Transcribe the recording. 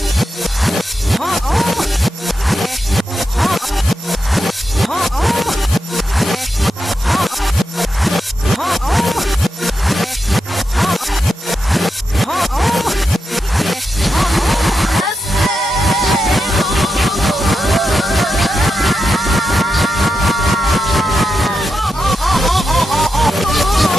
Yeah.